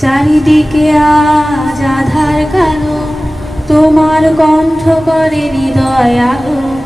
চারিদিকে আজ আধার কালো। তোমার কণ্ঠ করে হৃদয় আলো।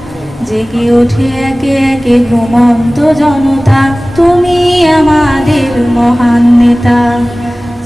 জেগে ওঠে একে একে ঘুমন্ত জনতা। তুমি আমাদের মহান নেতা।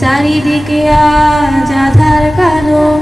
চারিদিকে আজ আধার কালো।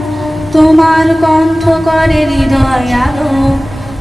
তোমার কণ্ঠ করে হৃদয় আলো।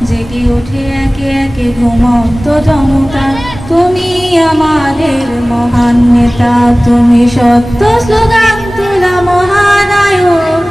জেগে ওঠে একে একে ঘুমন্ত জনতা। তুমি আমাদের মহান নেতা, তুমি সত্য স্লোগান তোলা মহানায়ক।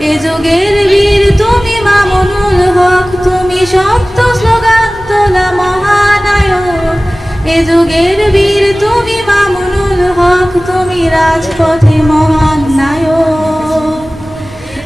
এ যুগের বীর, তুমি মামুনুল হক, তুমি সত্য স্লোগান তোলা মহানায়ক। এ যুগের বীর, তুমি মামুনুল হক, তুমি রাজপথে মহান নায়ক।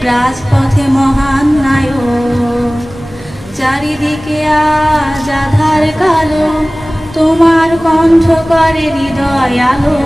রাজপথে মহান নায়ক। চারিদিকে আজ আধার কালো। তোমার কণ্ঠ করে হৃদয় আলো,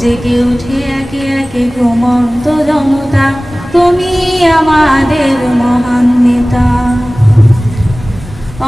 জেগে উঠে একে একে ঘুমন্ত জনতা তুমি আমাদের মহান নেতা।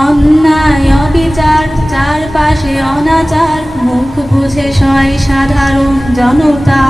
অন্যায়, অবিচার, চারপাশে অনাচার, মুখ বুঝে সয় সাধারণ জনতা।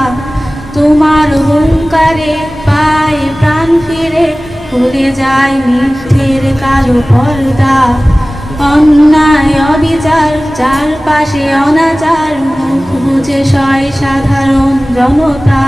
তোমার হুঙ্কারে পায় প্রাণ ফিরে খুলে যায় মিথ্যের কালো পর্দা। অন্যায়, অবিচার, চারপাশে অনাচার, মুখ বুঝে সয় সাধারণ জনতা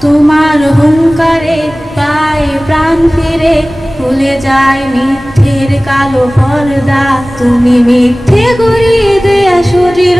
তোমার হুঙ্কারে পায় প্রাণ ফিরে খুলে যায় মিথ্যের কালো পর্দা। তুমি মিথ্যে গড়িয়ে দেয়া শরীর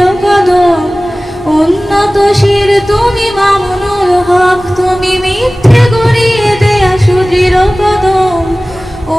উন্নত শির তুমি মামুনুল হক। তুমি মিথ্যে গড়িয়ে দেয়া শরীর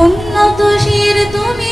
উন্নত শির তুমি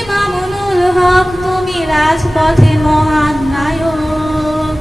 রাজপথে মহান নায়ক,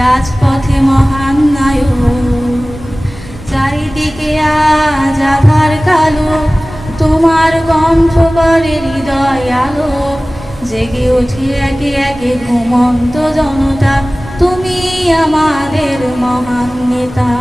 রাজপথে মহান নায়ক। চারিদিকে আজ আধার কালো, তোমার কণ্ঠ করে হৃদয় আলো। জেগে উঠে একে একে ঘুমন্ত জনতা, তুমি আমাদের মহান নেতা।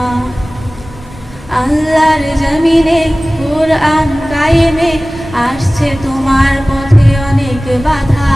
আল্লাহর জমিনে কোরআন কায়েমে আসছে, তোমার পথে অনেক বাধা।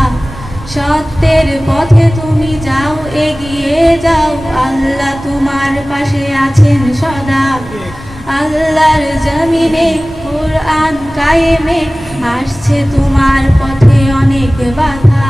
সত্যের পথে তুমি যাও, এগিয়ে যাও। আল্লাহ তোমার পাশে আছেন সদা। আল্লাহর জমিনে কোরআন কায়েমে আসছে তোমার পথে অনেক বাধা।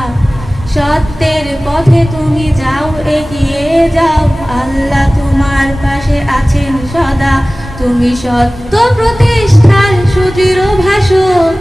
সত্যের পথে তুমি যাও, এগিয়ে যাও। আল্লাহ তোমার পাশে আছেন সদা। তুমি সত্য প্রতিষ্ঠার সুদৃঢ় ভাষণ।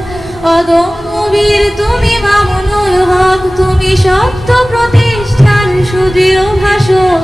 অদম্য বীর তুমি মামুনুল হক, তুমি সত্য প্রতিষ্ঠার সুদৃঢ় ভাষণ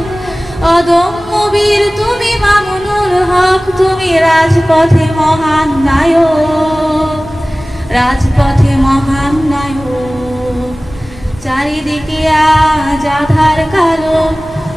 অদম্য বীর তুমি মামুনুল হক, তুমি রাজপথে মহান নায়ক। রাজপথে মহান নায়ক। চারিদিকে আজ আধার কালো,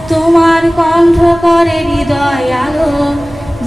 তোমার কণ্ঠ করে হৃদয় আলো।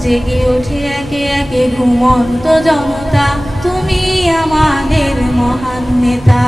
জেগে ওঠে একে একে ঘুমন্ত জনতা, তুমি আমাদের মহান নেতা।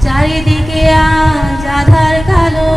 চারিদিকে আজ আধার কালো,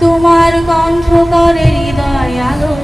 তোমার কণ্ঠ করে হৃদয় আলো।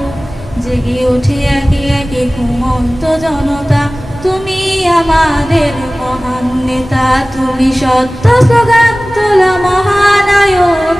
জেগে ওঠে একে একে ঘুমন্ত জনতা, তুমি আমাদের মহান নেতা। তুমি সত্য স্লোগান তোলা মহানায়ক।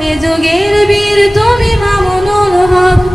এ যুগের বীর তুমি মামুনুল হক।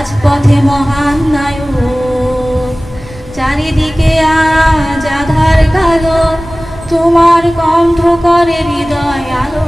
রাজপথে মহান নায়ক। চারিদিকে আজ আধার কালো, তোমার কণ্ঠ করে হৃদয় আলো।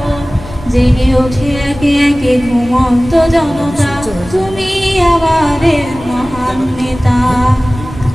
জেগে ওঠে একে একে ঘুমন্ত জনতা। তুমি আমাদের মহান নেতা।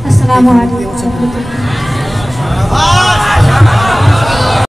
আসসালামু আলাইকুম।